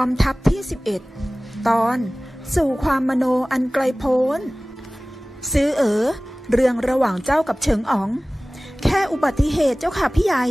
อมทัพที่ 11 ตอนสู่ความมโนอันไกลโพ้น ซื้อเอ๋อเรื่องระหว่างเจ้ากับเฉิงอ๋อง แค่อุบัติเหตุเจ้าค่ะพี่ใหญ่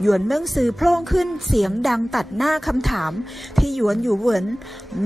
หยวนเมืองซื้อโพล่งขึ้นเสียงดังตัดหน้าคำถาม ที่หยวนอยู่เหวิน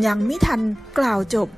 ยังไม่ทันกล่าวจบ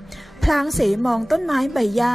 พลางเสมองต้นไม้ใบหญ้า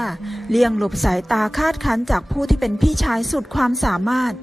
เลี่ยงหลบสายตาคาดคันจากผู้ที่เป็นพี่ชายสุดความสามารถ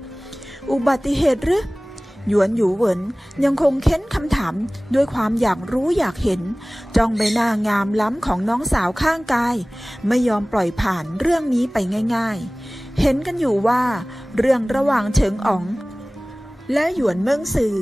อุบัติเหตุหรือ หยวนอยู่เหวินยังคงเค้นคำถามด้วยความอยากรู้อยากเห็น จ้องใบหน้างามล้ำของน้องสาวข้างกาย ไม่ยอมปล่อยผ่านเรื่องนี้ไปง่ายๆ เห็นกันอยู่ว่าเรื่องระหว่างเฉิงอ๋อง และหยวนเมืองซือ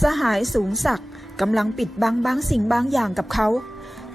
สหายสูงศักดิ์กำลังปิดบังบางสิ่งบางอย่างกับเขา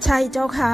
ใช่เจ้าค่ะ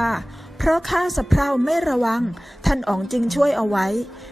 เพราะข้าสะเพร่าไม่ระวัง ท่านอ๋องจึงช่วยเอาไว้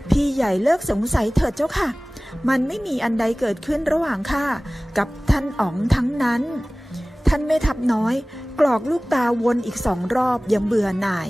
พี่ใหญ่เลิกสงสัยเถิดเจ้าค่ะ มันไม่มีอันใดเกิดขึ้นระหว่างข้ากับท่านอ๋องทั้งนั้น ท่านแม่ทับน้อย กรอกลูกตาวนอีกสองรอบยังเบื่อหน่าย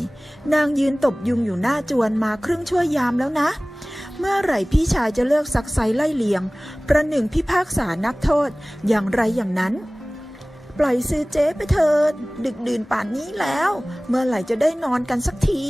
นางยืนตบยุงอยู่หน้าจวนมาครึ่งชั่วยามแล้วนะ เมื่อไหร่พี่ชายจะเลิกซักไซไล่เลียง ประหนึ่งพิพากษานักโทษอย่างไรอย่างนั้นปล่อยซื้อเจ๊ไปเถิดดึกดื่นป่านนี้แล้ว เมื่อไหร่จะได้นอนกันสักที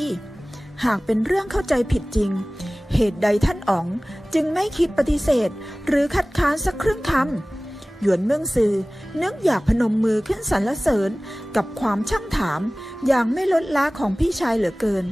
หากเป็นเรื่องเข้าใจผิดจริง เหตุใดท่านอ๋องจึงไม่คิดปฏิเสธ หรือคัดค้านสักครึ่งคำหยวนเมืองซือเนึกองอยากพนมมือขึ้นสรรเสริญกับความช่างถาม อย่างไม่ลดละของพี่ชายเหลือเกิน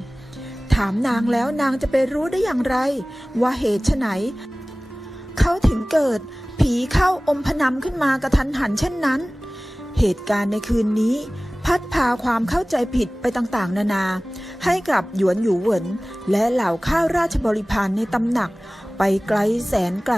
ถามนางแล้วนางจะไปรู้ได้อย่างไร ว่าเหตุไฉนเขาถึงเกิด ผีเข้าอมพนำขึ้นมากระทันหันเช่นนั้น เหตุการณ์ในคืนนี้ พัดพาความเข้าใจผิดไปต่างๆ นานา ให้กับหยวนหยูเหวินและเหล่าข้าราชบริพารในตำหนัก ไปไกลแสนไกล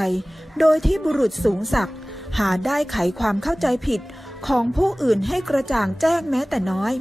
โดยที่บุรุษสูงศักดิ์หาได้ไขความเข้าใจผิดของผู้อื่นให้กระจ่างแจ้งแม้แต่น้อย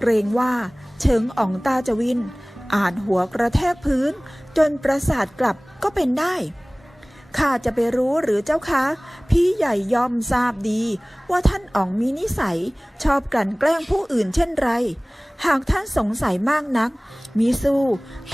เกรงว่าเฉิงอ่องตาจะวิน อาจหัวกระแทกพื้น จนประสาทกลับก็เป็นได้ ข้าจะไปรู้หรือเจ้าคะ พี่ใหญ่ย่อมทราบดี ว่าท่านอ๋องมีนิสัย ชอบกลั่นแกล้งผู้อื่นเช่นไร หากท่านสงสัยมากนัก มีสู้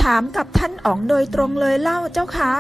ถามกับท่านอ๋องโดยตรงเลยเล่าเจ้าคะ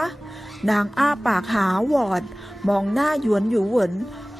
นางอ้าปากหาวอด มองหน้าหยวนอยู่เหวิน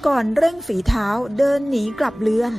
ก่อนเร่งฝีเท้าเดินหนีกลับเรือน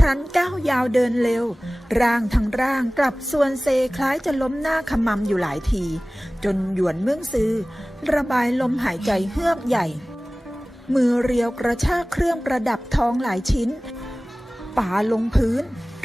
ครั้นก้าวยาวเดินเร็ว ร่างทั้งร่างกลับส่วนเซคล้ายจะล้มหน้าขมำอยู่หลายที จนหยวนเมืองซือระบายลมหายใจเฮือกใหญ่ มือเรียวกระชากเครื่องประดับทองหลายชิ้นป่าลงพื้น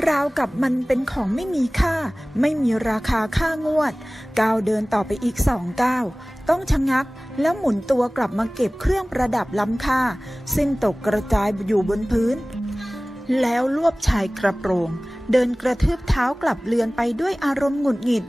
ราวกับมันเป็นของไม่มีค่า ไม่มีราคาค่างวด ก้าวเดินต่อไปอีกสองก้าวต้องชะงักแล้วหมุนตัวกลับมาเก็บเครื่องประดับล้ำค่า ซึ่งตกกระจายอยู่บนพื้น แล้วรวบชายกระโปรง เดินกระทืบเท้ากลับเรือนไปด้วยอารมณ์หงุดหงิด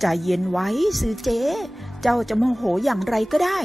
ใจเย็นไว้ซื้อเจ๊เจ้าจะโมโหอย่างไรก็ได้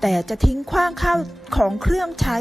แต่จะทิ้งขว้างข้าวของเครื่องใช้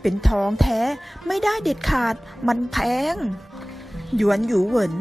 เป็นทองแท้ไม่ได้เด็ดขาดมันแพงหยวนอยูเหวิน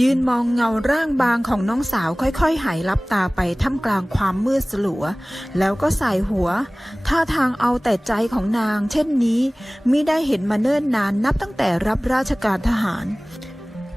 ยืนมองเงาร่างบางของน้องสาวค่อยๆหายลับตาไปท่ามกลางความมืดสลัว แล้วก็ใส่หัว ท่าทางเอาแต่ใจของนาง เช่นนี้มิได้เห็นมาเนิ่นนานนับตั้งแต่รับราชการทหาร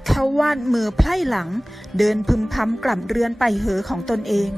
เขาวาดมือไพร่หลัง เดินพึมพำกลับเรือนไปเหอของตนเอง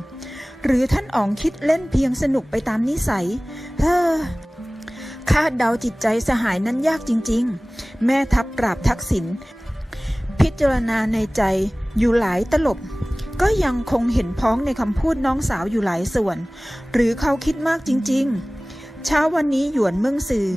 หรือท่านอ๋องคิดเล่นเพียงสนุกไปตามนิสัย เฮ้อคาดเดาจิตใจสหายนั้นยากจริง ๆ แม่ทัพปราบทักษิณ พิจารณาในใจอยู่หลายตลบ ก็ยังคงเห็นพ้องในคำพูดน้องสาวอยู่หลายส่วน หรือเขาคิดมากจริง ๆ เช้าวันนี้หยวนเมืองซือ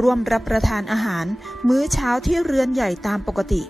ร่วมรับประทานอาหาร มื้อเช้าที่เรือนใหญ่ตามปกติ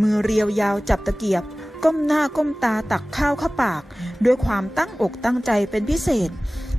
มือเรียวยาวจับตะเกียบ ก้มหน้าก้มตาตักข้าวเข้าปาก ด้วยความตั้งอกตั้งใจเป็นพิเศษ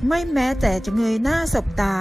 ไม่แม้แต่จะเงยหน้าสบตา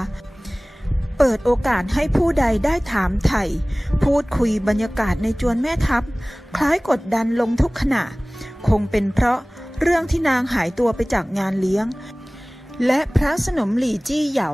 เปิดโอกาสให้ผู้ใดได้ถามไถ่พูดคุยบรรยากาศในจวนแม่ทัพ คล้ายกดดันลงทุกขณะ คงเป็นเพราะเรื่องที่นางหายตัวไปจากงานเลี้ยง และพระสนมหลี่จี้เหยา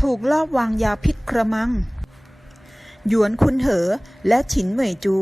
ถูกลอบวางยาพิษกระมัง หยวนคุนเหอและฉินเหมยจู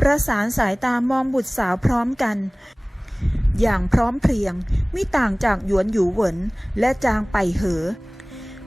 ประสานสายตามองบุตรสาวพร้อมกัน อย่างพร้อมเพรียงไม่ต่างจากหยวนหยูเหวินและจางไปเหอ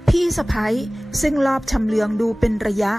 พี่สะพ้ยซึ่งรอบชำเลืองดูเป็นระยะ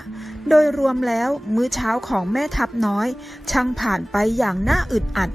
โดยรวมแล้วมื้อเช้าของแม่ทัพน้อย ช่างผ่านไปอย่างน่าอึดอัด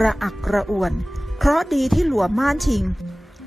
ระอักระอ่วน เพราะดีที่หลัวม่านชิง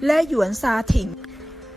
และหยวนซาถิง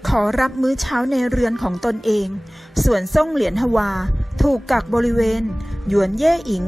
ขอรับมื้อเช้าในเรือนของตนเอง ส่วนซ่งเหรียญฮวา ถูกกักบริเวณ หยวนเย่อิง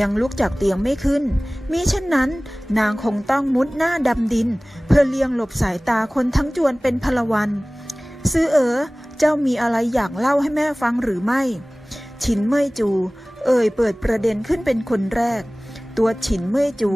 ยังลุกจากเตียงไม่ขึ้น มิเช่นนั้น นางคงต้องมุดหน้าดำดิน เพื่อเลี่ยงหลบสายตาคนทั้งจวนเป็นพลวัน ซื้อเอ๋อเจ้ามีอะไรอยากเล่าให้แม่ฟังหรือไม่ ฉินเม่ยจู เอ่ยเปิดประเด็นขึ้นเป็นคนแรก ตัวฉินเม่ยจู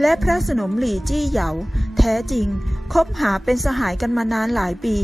และพระสนมหลี่จี้เหยา แท้จริงคบหาเป็นสหายกันมานานหลายปี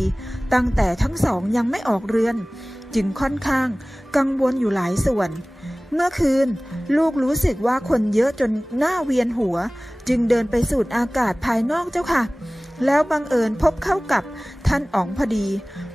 ตั้งแต่ทั้งสองยังไม่ออกเรือน จึงค่อนข้างกังวลอยู่หลายส่วน เมื่อคืน ลูกรู้สึกว่าคนเยอะจนหน้าเวียนหัว จึงเดินไปสูดอากาศภายนอกเจ้าค่ะ แล้วบังเอิญพบเข้ากับท่านอ๋องพอดี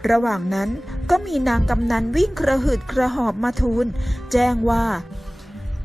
ระหว่างนั้นก็มีนางกำนันวิ่งกระหืดกระหอบมาทูล แจ้งว่า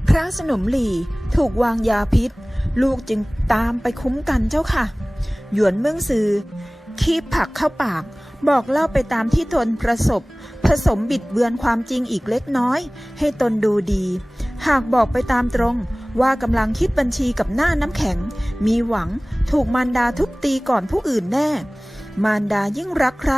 พระสนมหลีถูกวางยาพิษ ลูกจึงตามไปคุ้มกันเจ้าค่ะ หยวนเมืองซือคีบผักเข้าปาก บอกเล่าไปตามที่ตนประสบ ผสมบิดเบือนความจริงอีกเล็กน้อย ให้ตนดูดี หากบอกไปตามตรง ว่ากำลังคิดบัญชีกับหน้าน้ำแข็ง มีหวังถูกมารดาทุบตีก่อนผู้อื่นแน่ มารดายิ่งรักใคร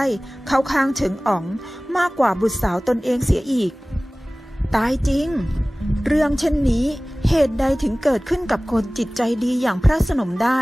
เข้าข้างเฉิงอ๋องมากกว่าบุตรสาวตนเองเสียอีก ตายจริง เรื่องเช่นนี้เหตุใดถึงเกิดขึ้นกับคนจิตใจดีอย่างพระสนมได้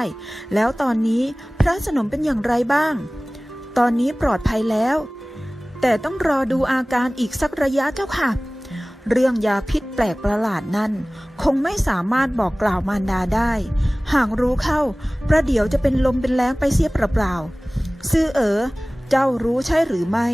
แล้วตอนนี้พระสนมเป็นอย่างไรบ้าง ตอนนี้ปลอดภัยแล้ว แต่ต้องรอดูอาการอีกสักระยะเจ้าค่ะ เรื่องยาพิษแปลกประหลาดนั้น คงไม่สามารถบอกกล่าวมารดาได้ หากรู้เข้า ประเดี๋ยวจะเป็นลมเป็นแรงไปเสียเปล่าๆซื่อเอ๋อเจ้ารู้ใช่หรือไม่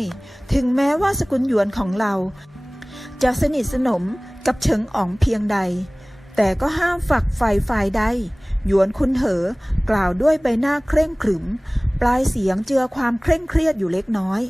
ถึงแม้ว่าสกุลหยวนของเรา จะสนิทสนมกับเฉิงอ๋องเพียงใด แต่ก็ห้ามฝักฝ่ายฝ่ายใด หยวนคุณเหอกล่าวด้วยใบหน้าเคร่งขรึม ปลายเสียงเจือความเคร่งเครียดอยู่เล็กน้อย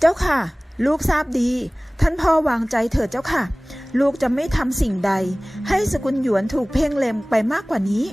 เจ้าค่ะ ลูกทราบดี ท่านพ่อวางใจเถิดเจ้าค่ะ ลูกจะไม่ทำสิ่งใด ให้สกุลหยวนถูกเพ่งเล็มไปมากกว่านี้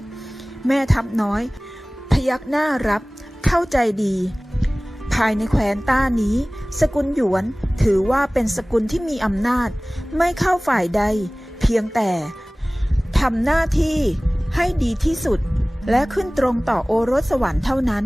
แม่ทับน้อย พยักหน้ารับ เข้าใจดี ภายในแคว้นต้านี้ สกุลหยวนถือว่าเป็นสกุลที่มีอำนาจ ไม่เข้าฝ่ายใด เพียงแต่ทำหน้าที่ ให้ดีที่สุด และขึ้นตรงต่อโอรสสวรรค์เท่านั้น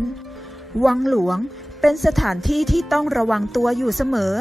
วังหลวงเป็นสถานที่ที่ต้องระวังตัวอยู่เสมอ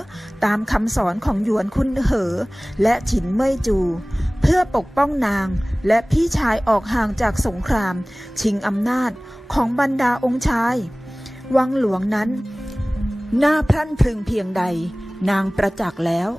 ตามคำสอนของหยวนคุณเหอ และฉินเม่ยจู เพื่อปกป้องนางและพี่ชายออกห่างจากสงคราม ชิงอำนาจของบรรดาองค์ชาย วังหลวงนั้น หน้าพรั่นพรึงเพียงใด นางประจักษ์แล้ว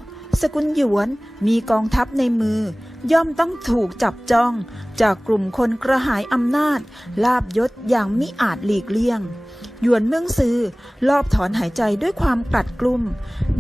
สกุลหยวนมีกองทัพในมือ ย่อมต้องถูกจับจ้อง จากกลุ่มคนกระหายอำนาจ ลาบยศอย่างมิอาจหลีกเลี่ยง หยวนเมืองซือรอบถอนหายใจด้วยความกลัดกลุ้ม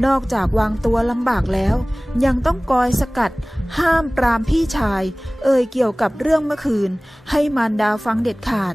นอกจากวางตัวลำบากแล้ว ยังต้องกอยสกัด ห้ามปรามพี่ชาย เอ่ยเกี่ยวกับเรื่องเมื่อคืน ให้มารดาฟังเด็ดขาด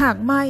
หากไม่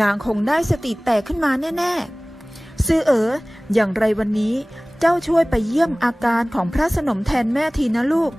นางคงได้สติแตกขึ้นมาแน่ๆซื้อเอ๋ออย่างไรวันนี้ เจ้าช่วยไปเยี่ยมอาการของพระสนมแทนแม่ทีนะลูก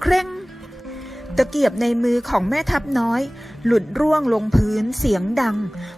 เคร่ง ตะเกียบในมือของแม่ทัพน้อย หลุดร่วงลงพื้นเสียงดัง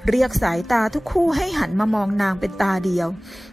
เรียกสายตาทุกคู่ให้หันมามองนางเป็นตาเดียว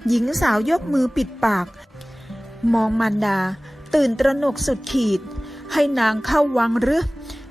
หญิงสาวยกมือปิดปาก มองมารดา ตื่นตระหนกสุดขีด ให้นางเข้าวังหรือ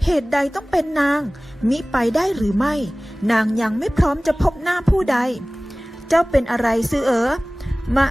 เหตุใดต้องเป็นนาง มิไปได้หรือไม่ นางยังไม่พร้อมจะพบหน้าผู้ใด เจ้าเป็นอะไรซื้อเอ๋อมา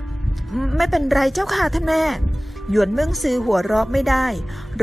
ไม่เป็นไรเจ้าค่ะท่านแม่ หยวนเมืองซือหัวเราะไม่ได้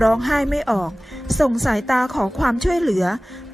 ร้องไห้ไม่ออก ส่งสายตาขอความช่วยเหลือ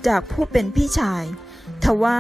จากผู้เป็นพี่ชาย ทว่า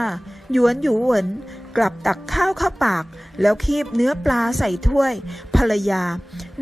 หยวนหยูเหวินกลับตักข้าวเข้าปาก แล้วคีบเนื้อปลาใส่ถ้วย ภรรยา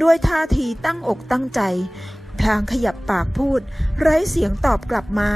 ด้วยท่าทีตั้งอกตั้งใจ พลางขยับปากพูด ไร้เสียงตอบกลับมา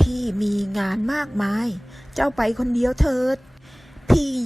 พี่มีงานมากมาย เจ้าไปคนเดียวเถิด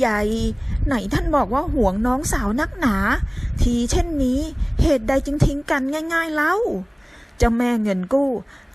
ใหญ่ ไหนท่านบอกว่าห่วงน้องสาวนักหนา ทีเช่นนี้เหตุใดจึงทิ้งกันง่าย ๆเล่าเจ้าแม่เงินกู้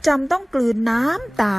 จำต้องกลืนน้ำตา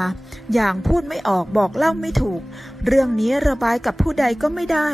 อย่างพูดไม่ออกบอกเล่าไม่ถูก เรื่องนี้ระบายกับผู้ใดก็ไม่ได้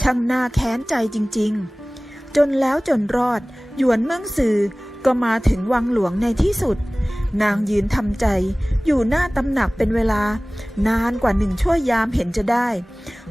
ช่างน่าแค้นใจจริง ๆ จนแล้วจนรอด หยวนเมืองซือก็มาถึงวังหลวงในที่สุด นางยืนทำใจ อยู่หน้าตำหนักเป็นเวลา นานกว่าหนึ่งชั่วยามเห็นจะได้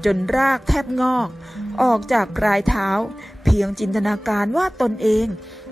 จนรากแทบงอก ออกจากกลายเท้า เพียงจินตนาการว่าตนเอง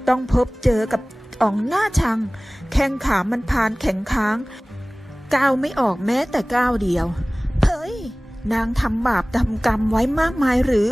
ต้องพบเจอกับอ่องหน้าชัง แข้งขามันพานแข็งค้างก้าวไม่ออกแม้แต่ก้าวเดียวเฮ้ยนางทำบาปทำกรรมไว้มากมายหรือ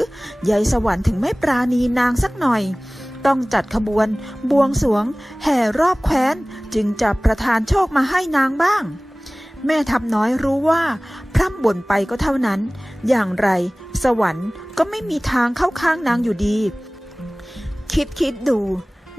ยายสวรรค์ถึงไม่ปราณีนางสักหน่อย ต้องจัดขบวน บวงสวง แห่รอบแคว้น จึงจะประทานโชคมาให้นางบ้าง แม่ทับน้อยรู้ว่า พร่ำบ่นไปก็เท่านั้น อย่างไร สวรรค์ก็ไม่มีทางเข้าข้างนางอยู่ดี คิดคิดดู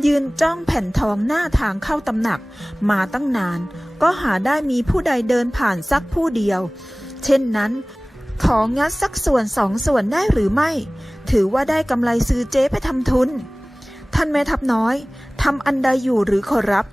ยืนจ้องแผ่นทองหน้าทางเข้าตำหนัก มาตั้งนาน ก็หาได้มีผู้ใดเดินผ่านสักผู้เดียว เช่นนั้น ของงัดสักส่วนสองส่วนได้หรือไม่ ถือว่าได้กำไรซื้อเจ๊ไปทำทุน ท่านแม่ทัพน้อยทำอันใดอยู่หรือขอรับ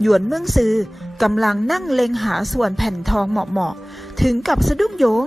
หยวนเมืองซือกำลังนั่งเล็งหาส่วนแผ่นทองเหมาะๆถึงกับสะดุ้งโยง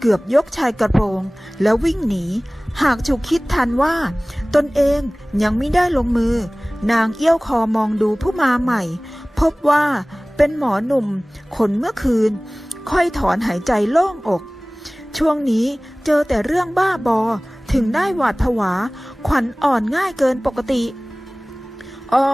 เกือบยกชายกระโปรงแล้ววิ่งหนี หากฉุกคิดทันว่า ตนเองยังไม่ได้ลงมือ นางเอี้ยวคอมองดูผู้มาใหม่ พบว่าเป็นหมอหนุ่มขนเมื่อคืน ค่อยถอนหายใจโล่งอก ช่วงนี้เจอแต่เรื่องบ้าบอ ถึงได้หวาดผวา ขวัญอ่อนง่ายเกินปกติอ้อ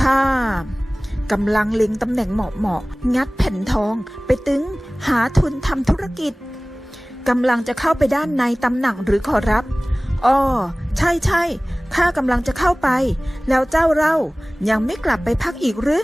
ข้ากำลังเล็งตำแหน่งเหมาะๆงัดแผ่นทอง ไปตึงหาทุนทำธุรกิจกำลังจะเข้าไปด้านในตำหนักหรือขอรับอ้อใช่ใช่ข้ากำลังจะเข้าไป แล้วเจ้าเล่ายังไม่กลับไปพักอีกหรือ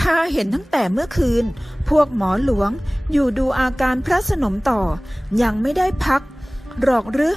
ข้าเห็นตั้งแต่เมื่อคืน พวกหมอหลวงอยู่ดูอาการพระสนมต่อ ยังไม่ได้พัก หรอกหรือ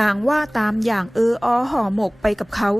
นางว่าตามอย่างเอออห่อหมกไปกับเขา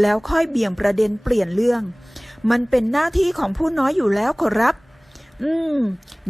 แล้วค่อยเบี่ยงประเด็นเปลี่ยนเรื่อง มันเป็นหน้าที่ของผู้น้อยอยู่แล้วขอรับ อืม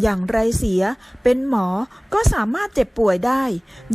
อย่างไรเสีย เป็นหมอก็สามารถเจ็บป่วยได้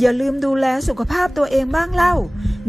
อย่าลืมดูแลสุขภาพตัวเองบ้างเล่า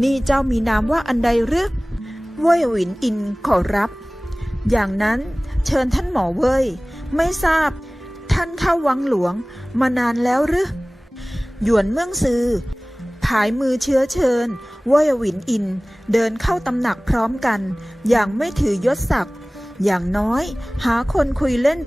นี่เจ้ามีนามว่าอันใดหรือเว่ยหวินอินขอรับ อย่างนั้นเชิญท่านหมอเว้ยไม่ทราบ ท่านเข้าวังหลวงมานานแล้วหรือหยวนเมืองซือ ผายมือเชื้อเชิญว่ยวินอิน เดินเข้าตำหนักพร้อมกัน อย่างไม่ถือยศศักดิ์อย่างน้อยหาคนคุยเล่น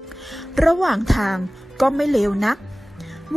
ระหว่างทางก็ไม่เลวนัก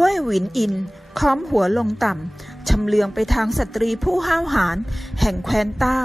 ว่ยวินอินค้อมหัวลงต่ำชำเลืองไปทางสตรีผู้ห้าวหาญแห่งแคว้นต้า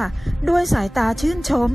ด้วยสายตาชื่นชม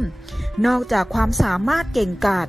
นอกจากความสามารถเก่งกาจ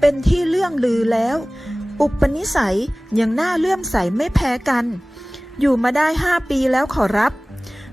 เป็นที่เลื่องลือแล้ว อุปนิสัยยังน่าเลื่อมใสไม่แพ้กัน อยู่มาได้ห้าปีแล้วขอรับ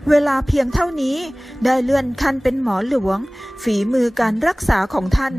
เวลาเพียงเท่านี้ได้เลื่อนขั้นเป็นหมอหลวง ฝีมือการรักษาของท่าน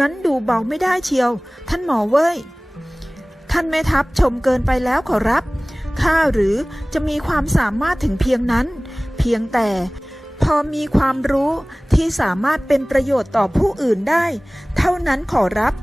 นั้นดูเบาไม่ได้เชียว ท่านหมอเว้ย ท่านแม่ทัพชมเกินไปแล้วขอรับข้าหรือจะมีความสามารถถึงเพียงนั้น เพียงแต่พอมีความรู้ที่สามารถเป็นประโยชน์ต่อผู้อื่นได้ เท่านั้นขอรับ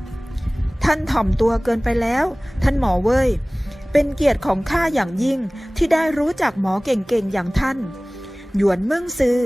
ท่านถ่อมตัวเกินไปแล้ว ท่านหมอเว้ย เป็นเกียรติของข้าอย่างยิ่งที่ได้รู้จักหมอเก่งๆอย่างท่าน หยวนเมืองซือ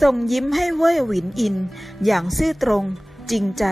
ส่งยิ้มให้เว่ยหวินอิน อย่างซื่อตรงจริงใจ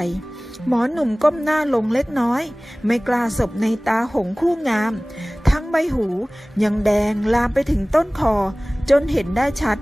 หมอหนุ่มก้มหน้าลงเล็กน้อย ไม่กล้าสบในตาหงคู่งาม ทั้งใบหูยังแดงลามไปถึงต้นคอ จนเห็นได้ชัด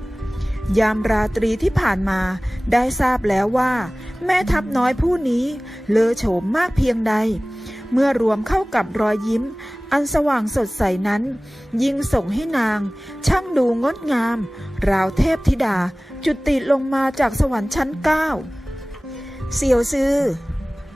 ยามราตรีที่ผ่านมาได้ทราบแล้วว่า แม่ทัพน้อยผู้นี้เลอโฉมมากเพียงใด เมื่อรวมเข้ากับรอยยิ้ม อันสว่างสดใสนั้น ยิ่งส่งให้นาง ช่างดูงดงาม ราวเทพธิดา จุติลงมาจากสวรรค์ชั้นเก้าเสี่ยวซือ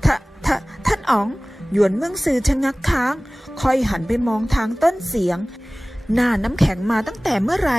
ททท่านอ๋อง หยวนเมืองซือชะงักค้างคอยหันไปมองทางต้นเสียง หน้าน้ำแข็งมาตั้งแต่เมื่อไหร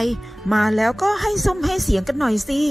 มาแล้วก็ให้ส้มให้เสียงกันหน่อยสิ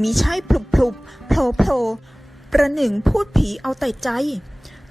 มีใช่พลุบพลุบโผล่โผล่ประหนึ่งพูดผีเอาแต่ใจ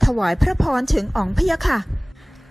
ถวายพระพรเฉิงอ๋องพยะค่ะ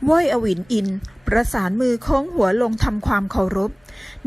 ว้อยอวินอิน ประสานมือโค้งหัวลงทำความเคารพ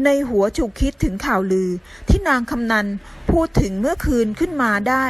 ในหัวฉุกคิดถึงข่าวลือ ที่นางคำนันพูดถึงเมื่อคืนขึ้นมาได้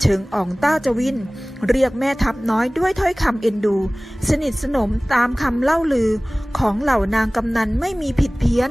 เฉิงอ๋องต้าจวิน เรียกแม่ทัพน้อยด้วยถ้อยคำเอ็นดู สนิทสนมตามคำเล่าลือของเหล่านางกำนันไม่มีผิดเพี้ยน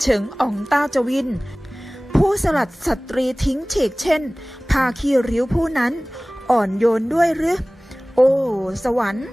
เฉิงอ๋องต้าจวิน ผู้สลัดสตรีทิ้งเฉกเช่น พาขี้ริ้วผู้นั้น อ่อนโยนด้วยหรือ โอ้ สวรรค์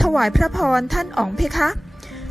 ถวายพระพรท่านอ๋องเพคะ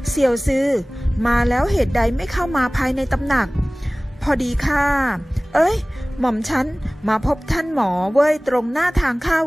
เสี่ยวซือ มาแล้วเหตุใดไม่เข้ามาภายในตำหนัก พอดีค่ะ เอ้ย หม่อมฉันมาพบท่านหมอเว้ยตรงหน้าทางเข้า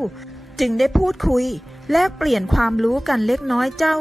จึงได้พูดคุย แลกเปลี่ยนความรู้กันเล็กน้อยเจ้า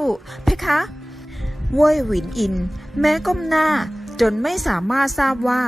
เพคะเว่ยหวินอิน แม้ก้มหน้าจนไม่สามารถทราบว่า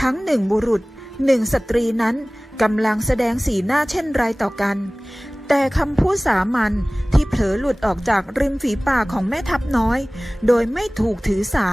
ทั้งหนึ่งบุรุษหนึ่งสตรีนั้นกำลังแสดงสีหน้าเช่นไรต่อกัน แต่คำพูดสามัญที่เผลอหลุดออกจากริมฝีปากของแม่ทัพน้อย โดยไม่ถูกถือสา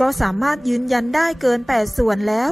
ก็สามารถยืนยันได้เกินแปดส่วนแล้ว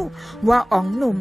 ว่าอ๋องหนุ่ม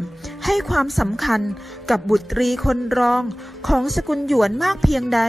ให้ความสำคัญกับบุตรีคนรองของสกุลหยวนมากเพียงใด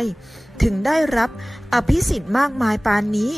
ถึงได้รับอภิสิทธิ์มากมายปานนี้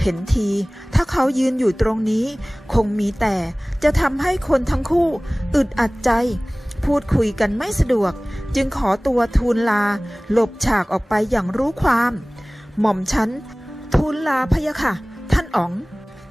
เห็นทีถ้าเขายืนอยู่ตรงนี้ คงมีแต่จะทำให้คนทั้งคู่อึดอัดใจ พูดคุยกันไม่สะดวก จึงขอตัวทูลลา หลบฉากออกไปอย่างรู้ความ หม่อมฉันทูลลาพะยะค่ะ ท่านอ๋อง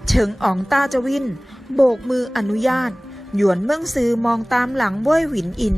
เฉิงอ๋องต้าจะวิน โบกมืออนุญาต หยวนเมืองซือมองตามหลังบ้วยหวินอิน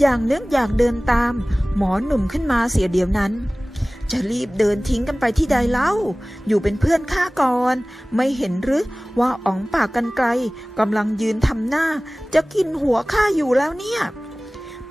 อย่างนึกอยากเดินตาม หมอหนุ่มขึ้นมาเสียเดียวนั้น จะรีบเดินทิ้งกันไปที่ใดเล่า อยู่เป็นเพื่อนข้าก่อน ไม่เห็นหรือว่าอ๋องปากกันไกลกำลังยืนทำหน้า จะกินหัวข้าอยู่แล้วเนี่ย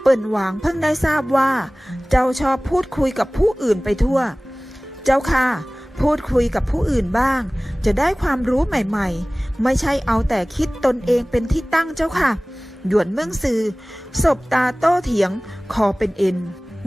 เปิ่นหวางเพิ่งได้ทราบว่า เจ้าชอบพูดคุยกับผู้อื่นไปทั่ว เจ้าค่ะ พูดคุยกับผู้อื่นบ้าง จะได้ความรู้ใหม่ๆ ไม่ใช่เอาแต่คิดตนเองเป็นที่ตั้งเจ้าค่ะ หยวนเมืองซือศบตาโต้เถียง คอเป็นเอ็น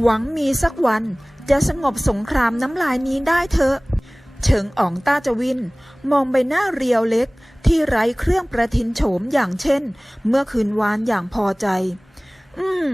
หวังมีสักวัน จะสงบสงครามน้ำลายนี้ได้เถอะ เฉิงอ๋องต้าจวิน มองใบหน้าเรียวเล็ก ที่ไร้เครื่องประทินโฉมอย่างเช่น เมื่อคืนวานอย่างพอใจ อืม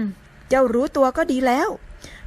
เจ้ารู้ตัวก็ดีแล้ว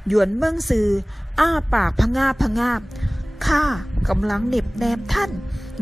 หยวนเมืองซือ อ้าปากพะงาพะงาบข้ากำลังเหน็บแนมท่าน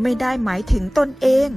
ไม่ได้หมายถึงตนเอง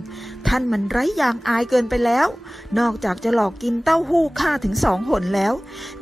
ท่านมันไร้ยางอายเกินไปแล้ว นอกจากจะหลอกกินเต้าหู้ข้าถึงสองหนแล้ว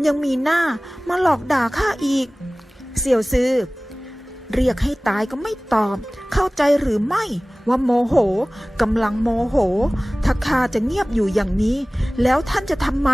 ยังมีหน้ามาหลอกด่าข้าอีก เสี่ยวซือเรียกให้ตายก็ไม่ตอบ เข้าใจหรือไม่ว่าโมโหกำลังโมโห ถ้าข้าจะเงียบอยู่อย่างนี้ แล้วท่านจะทำไม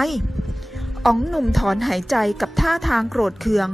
อ๋องหนุ่มถอนหายใจกับท่าทางโกรธเคือง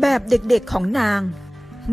แบบเด็กๆของนาง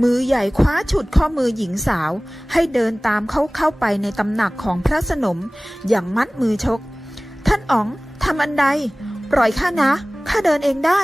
มือใหญ่คว้าฉุดข้อมือหญิงสาว ให้เดินตามเขาเข้าไปในตำหนักของพระสนม อย่างมัดมือชก ท่านอ๋องทำอันใด ปล่อยข้านะข้าเดินเองได้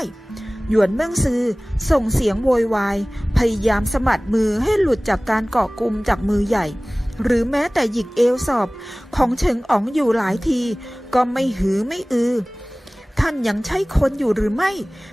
หยวนเมืองซือส่งเสียงโวยวาย พยายามสะบัดมือให้หลุดจากการเกาะกลุ่มจากมือใหญ่ หรือแม้แต่หยิกเอวสอบของเฉิงอ๋องอยู่หลายที ก็ไม่หือไม่อือ ท่านยังใช่คนอยู่หรือไม่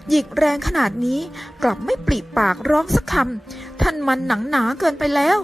หยิกแรงขนาดนี้กลับไม่ปริปากร้องสักคำท่านมันหนังหนาเกินไปแล้ว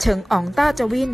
เฉิงอ๋องต้าจะวิน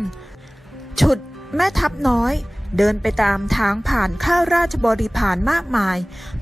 ฉุดแม่ทัพน้อยเดินไปตามทางผ่านข้าราชบริพารมากมาย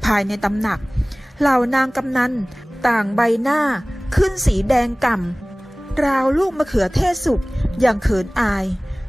ภายในตำหนัก เหล่านางกำนัน ต่างใบหน้า ขึ้นสีแดงก่ำราวลูกมะเขือเทศสุกอย่างเขินอาย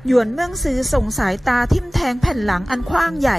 หยวนเมืองซือส่งสายตาทิ่มแทงแผ่นหลังอันกว้างใหญ่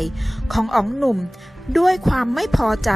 ของอ๋องหนุ่ม ด้วยความไม่พอใจ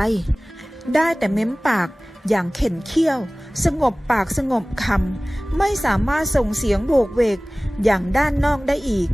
ได้แต่เม้มปากอย่างเข็นเขี้ยว สงบปากสงบคำไม่สามารถส่งเสียงโบกเวกอย่างด้านนอกได้อีก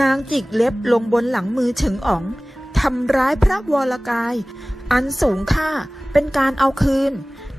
นางจิกเล็บลงบนหลังมือเฉิงอ๋องทำร้ายพระวรกาย อันสูงค่าเป็นการเอาคืน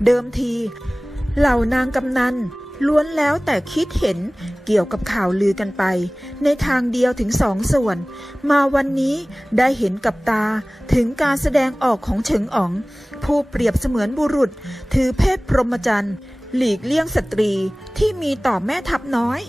เดิมที เหล่านางกำนันล้วนแล้วแต่คิดเห็นเกี่ยวกับข่าวลือกันไป ในทางเดียวถึงสองส่วน มาวันนี้ได้เห็นกับตาถึงการแสดงออกของเฉิงอ๋อง ผู้เปรียบเสมือนบุรุษ ถือเพศพรหมจรรย์หลีกเลี่ยงสตรีที่มีต่อแม่ทัพน้อย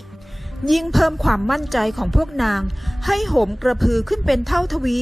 ยิ่งเพิ่มความมั่นใจของพวกนาง ให้โหมกระพือขึ้นเป็นเท่าทวี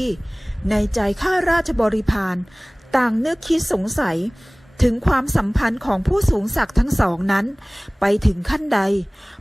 ในใจข้าราชบริพารต่างนึกคิดสงสัยถึงความสัมพันธ์ของผู้สูงศักดิ์ทั้งสองนั้น ไปถึงขั้นใด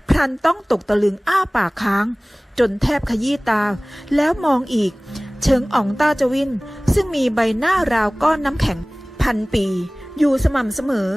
พรันต้องตกตะลึงอ้าปากค้าง จนแทบขยี้ตา แล้วมองอีก เชิงอ่องต้าจวิน ซึ่งมีใบหน้าราวก้อนน้ำแข็ง พันปี อยู่สม่ำเสมอ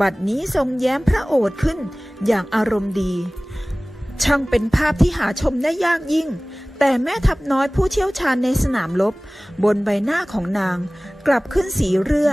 บัดนี้ทรงแย้มพระโอษฐ์ขึ้น อย่างอารมณ์ดี ช่างเป็นภาพที่หาชมได้ยากยิ่ง แต่แม่ทัพน้อยผู้เชี่ยวชาญในสนามรบบนใบหน้าของนาง กลับขึ้นสีเรือ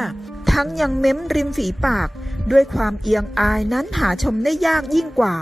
ทั้งยังเม้มริมฝีปาก ด้วยความเอียงอายนั้นหาชมได้ยากยิ่งกว่า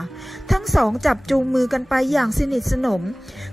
ทั้งสองจับจูงมือกันไปอย่างสนิทสนม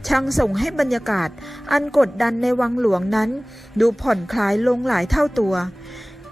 ช่างส่งให้บรรยากาศ อันกดดันในวังหลวงนั้น ดูผ่อนคลายลงหลายเท่าตัว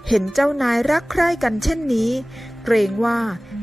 เห็นเจ้านายรักใคร่กันเช่นนี้ เกรงว่า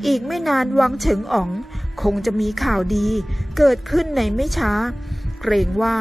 อีกไม่นานวังเฉิงอ๋อง คงจะมีข่าวดี เกิดขึ้นในไม่ช้า เกรงว่า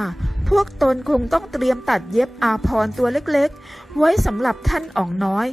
พวกตนคงต้องเตรียมตัดเย็บอาพรตัวเล็กๆ ไว้สำหรับท่านอ๋องน้อย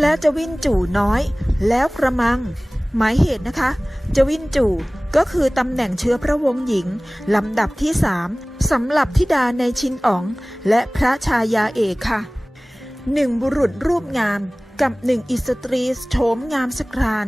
และจะวินจู่น้อย แล้วกระมัง หมายเหตุนะคะ จะวินจู่ก็คือตำแหน่งเชื้อพระวงศ์หญิง ลำดับที่สามสำหรับธิดาในชินอ๋อง และพระชายาเอกค่ะหนึ่งบุรุษรูปงามกับหนึ่งอิสตรีโฉมงามสกราน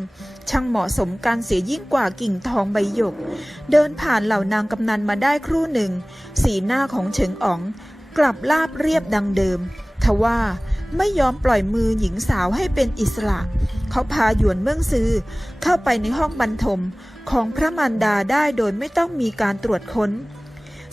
ช่างเหมาะสมกันเสียยิ่งกว่ากิ่งทองใบหยก เดินผ่านเหล่านางกำนันมาได้ครู่หนึ่ง สีหน้าของเฉิงอ๋องกลับราบเรียบดังเดิม ทว่าไม่ยอมปล่อยมือหญิงสาวให้เป็นอิสระ เขาพาหยวนเมืองซือเข้าไปในห้องบรรทมของพระมารดาได้โดยไม่ต้องมีการตรวจค้น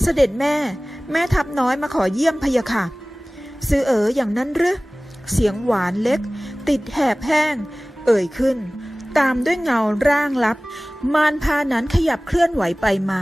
เสด็จแม่ แม่ทับน้อยมาขอเยี่ยมพยะค่ะ ซื้อเอ๋ออย่างนั้นหรือเสียงหวานเล็ก ติดแหบแห้ง เอ่ยขึ้น ตามด้วยเงาร่างลับ มารพานั้นขยับเคลื่อนไหวไปมา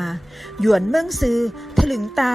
หยวนเมืองซือถลึงตา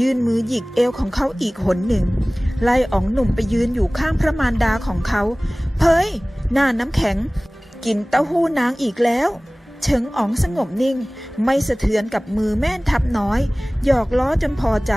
ยืนมือหยิกเอวของเขาอีกหนหนึ่ง ไล่อ๋องหนุ่มไปยืนอยู่ข้างพระมารดาของเขา เพยหน้าน้ำแข็ง กินเต้าหู้นางอีกแล้วเฉิงอ๋องสงบนิ่ง ไม่สะเทือนกับมือแม่ทับน้อย หยอกล้อจนพอใจ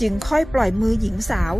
จึงค่อยปล่อยมือหญิงสาว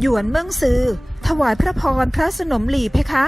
หยวนเมืองซือถวายพระพรพระสนมหลีเพคะ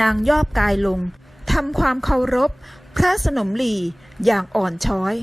นางย่อบกายลงทำความเคารพ พระสนมหลีอย่างอ่อนช้อย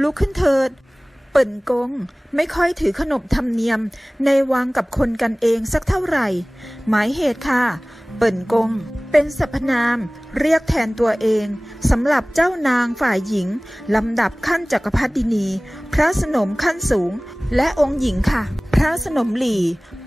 ลุกขึ้นเถิด เปิ่นกงไม่ค่อยถือขนบธรรมเนียมในวังกับคนกันเองสักเท่าไหร่ หมายเหตุค่ะ เปิ่นกง เป็นสรรพนามเรียกแทนตัวเองสำหรับเจ้านางฝ่ายหญิงลำดับขั้นจักรพรรดินี พระสนมขั้นสูง และองค์หญิงค่ะ พระสนมหลี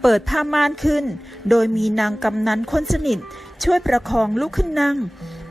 เปิดผ้าม่านขึ้น โดยมีนางกำนันคนสนิท ช่วยประคองลุกขึ้นนั่ง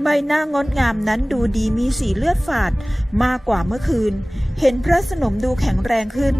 ใบหน้างดงามนั้นดูดีมีสีเลือดฝาดมากกว่าเมื่อคืน เห็นพระสนมดูแข็งแรงขึ้น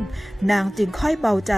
นางจึงค่อยเบาใจ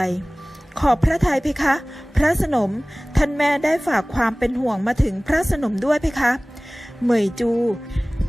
ขอบพระทัยเพคะ พระสนมท่านแม่ได้ฝากความเป็นห่วงมาถึงพระสนมด้วยเพคะ เหมยจู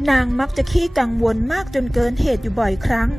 นางมักจะขี้กังวลมากจนเกินเหตุอยู่บ่อยครั้ง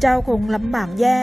เจ้าคงลำบากแย่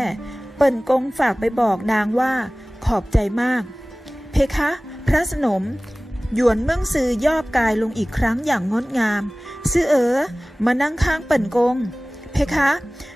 เปิ่นกงฝากไปบอกนางว่าขอบใจมาก เพคะ พระสนม หยวนเมืองซือย่อบกายลงอีกครั้งอย่างงดงาม ซื่อเอ๋อมานั่งข้างเปิ่นกง เพคะ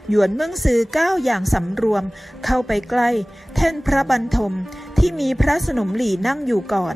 หยวนเมืองซือก้าวอย่างสำรวม เข้าไปใกล้ แท่นพระบรรทมที่มีพระสนมหลี่นั่งอยู่ก่อน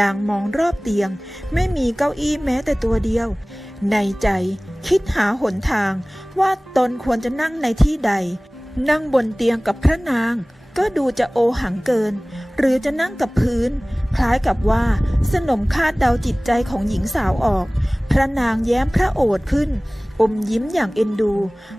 นางมองรอบเตียง ไม่มีเก้าอี้แม้แต่ตัวเดียว ในใจคิดหาหนทางว่าตนควรจะนั่งในที่ใด นั่งบนเตียงกับพระนาง ก็ดูจะโอหังเกิน หรือจะนั่งกับพื้น คล้ายกับว่าสนมคาดเดาจิตใจของหญิงสาวออก พระนางแย้มพระโอษฐ์ขึ้น อมยิ้มอย่างเอ็นดู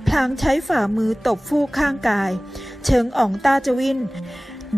พลางใช้ฝ่ามือตบฟูกข้างกาย เชิงอ่องตาจวิน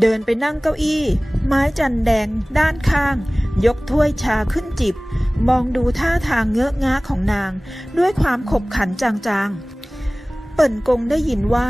เดินไปนั่งเก้าอี้ ไม้จันแดง ด้านข้าง ยกถ้วยชาขึ้นจิบ มองดูท่าทางเงอะงะของนาง ด้วยความขบขันจางๆ เปิ่นกงได้ยินว่า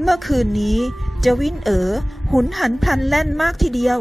เมื่อคืนนี้ เจวินเอ๋อหุนหันพลันแล่นมากทีเดียว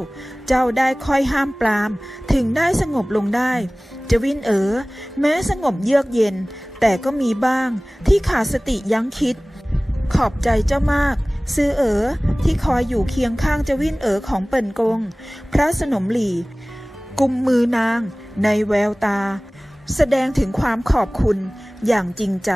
เจ้าได้คอยห้ามปราม ถึงได้สงบลงได้เจวินเอ๋อแม้สงบเยือกเย็น แต่ก็มีบ้างที่ขาดสติยั้งคิด ขอบใจเจ้ามาก ซื้อเอ๋อที่คอยอยู่เคียงข้างเจวินเอ๋อของเปิ่นกง พระสนมหลีกุมมือนาง ในแววตา แสดงถึงความขอบคุณอย่างจริงใจ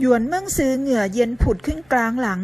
หยวนเมืองซื้อเหงื่อเย็นผุดขึ้นกลางหลัง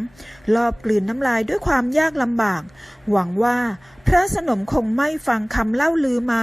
รอบกลืนน้ำลายด้วยความยากลำบาก หวังว่าพระสนมคงไม่ฟังคำเล่าลือมา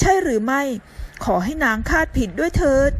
ใช่หรือไม่ ขอให้นางคาดผิดด้วยเถิด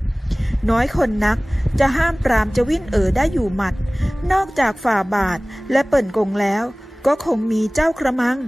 น้อยคนนักจะห้ามปรามจะวิ่นเอ๋อได้อยู่หมัด นอกจากฝ่าบาทและเปิ่นกงแล้ว ก็คงมีเจ้ากระมัง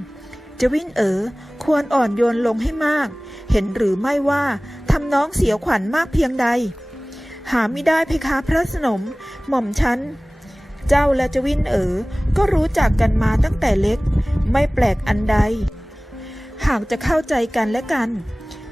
จะวิ่นเอ๋อควรอ่อนโยนลงให้มาก เห็นหรือไม่ว่าทำน้องเสียขวัญมากเพียงใด หาไม่ได้เพคะพระสนม หม่อมฉัน เจ้าและจวินเอ๋อ ก็รู้จักกันมาตั้งแต่เล็ก ไม่แปลกอันใด หากจะเข้าใจกันและกัน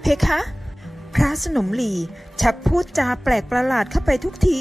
เพคะ พระสนมหลีชักพูดจาแปลกประหลาดเข้าไปทุกที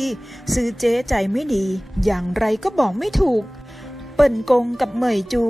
ซื้อเจ๊ใจไม่ดี อย่างไรก็บอกไม่ถูก เปิ่นกงกับเหมยจู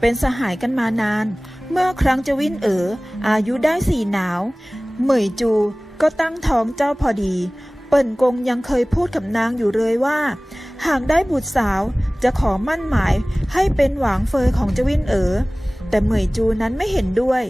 เป็นสหายกันมานาน เมื่อครั้งจวินเอ๋ออายุได้สี่หนาว เหมยจูก็ตั้งท้องเจ้าพอดี เปิ่นกงยังเคยพูดกับนางอยู่เลยว่า หากได้บุตรสาวจะขอมั่นหมายให้เป็นหวางเฟยของเจวินเอ๋อแต่เหมยจูนั้นไม่เห็นด้วย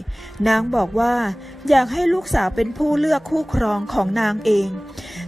นางบอกว่า อยากให้ลูกสาวเป็นผู้เลือกคู่ครองของนางเอง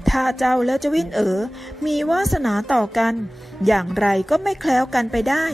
ถ้าเจ้าและเจวินเอ๋อมีวาสนาต่อกัน อย่างไรก็ไม่แคล้วกันไปได้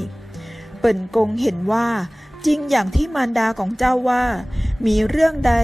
เปิ่นกงเห็นว่าจริงอย่างที่มารดาของเจ้าว่า มีเรื่องใด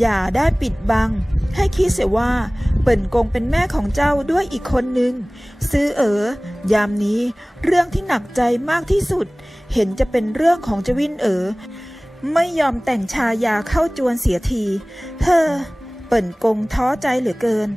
อย่าได้ปิดบัง ให้คิดเสียว่า เปิ่นกงเป็นแม่ของเจ้าด้วยอีกคนหนึ่งซื้อเอ๋อยามนี้เรื่องที่หนักใจมากที่สุด เห็นจะเป็นเรื่องของจวินเอ๋อไม่ยอมแต่งชายาเข้าจวนเสียทีเธอเปิ่นกงท้อใจเหลือเกิน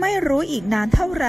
ไม่รู้อีกนานเท่าไหร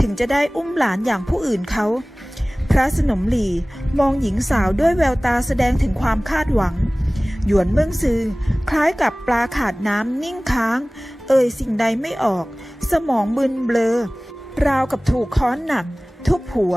ถึงจะได้อุ้มหลานอย่างผู้อื่นเขา พระสนมหลีมองหญิงสาวด้วยแววตาแสดงถึงความคาดหวัง หยวนเมืองซือคล้ายกับปลาขาดน้ำนิ่งค้าง เอ่ยสิ่งใดไม่ออก สมองมึนเบลอ ราวกับถูกค้อนหนัก ทุบหัว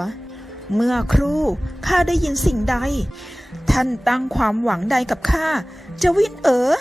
เมื่อครู่ข้าได้ยินสิ่งใด ท่านตั้งความหวังใดกับข้าจะวินเอ๋อ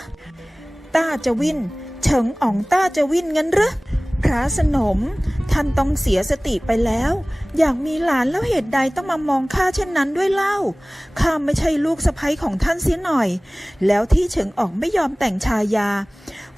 ต้าจะวินเฉิงอ่องต้าจะวินงั้นหรือ พระสนม ท่านต้องเสียสติไปแล้ว อยากมีหลานแล้วเหตุใดต้องมามองข้าเช่นนั้นด้วยเล่าข้าไม่ใช่ลูกสะใภ้ของท่านเสียหน่อย แล้วที่เฉิงอองไม่ยอมแต่งชายา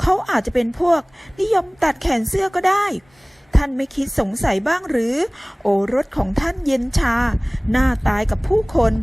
เขาอาจจะเป็นพวก นิยมตัดแขนเสื้อก็ได้ท่านไม่คิดสงสัยบ้างหรือ โอรสของท่านเย็นชา หน้าตายกับผู้คน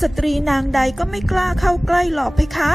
สตรีนางใดก็ไม่กล้าเข้าใกล้หรอกเพคะ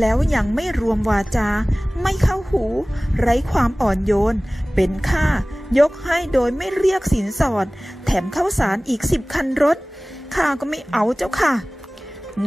แล้วยังไม่รวมวาจา ไม่เข้าหู ไร้ความอ่อนโยน เป็นค่ายกให้โดยไม่เรียกสินสอด แถมเข้าสารอีกสิบคันรถข้าก็ไม่เอาเจ้าค่ะ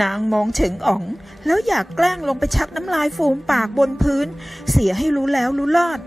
นางมองเฉิงอ๋อง แล้วอยากแกล้งลงไปชักน้ำลายฟูมปากบนพื้น เสียให้รู้แล้วรู้รอด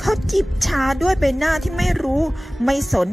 เขาจิบชาด้วยใบหน้าที่ไม่รู้ ไม่สน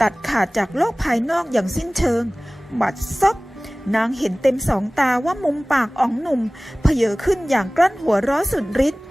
ตัดขาดจากโลกภายนอกอย่างสิ้นเชิง บัดซบ นางเห็นเต็มสองตาว่ามุมปากอ๋องหนุ่มเพเยอขึ้นอย่างกลั้นหัวร้อสุดฤทธิ์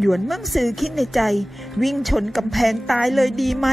หยวนเมืองซือคิดในใจ วิ่งชนกำแพงตายเลยดีไหม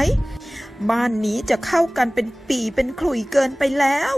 บ้านนี้จะเข้ากันเป็นปีเป็นขลุ่ยเกินไปแล้ว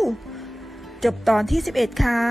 จบตอนที่ 11 ค่ะ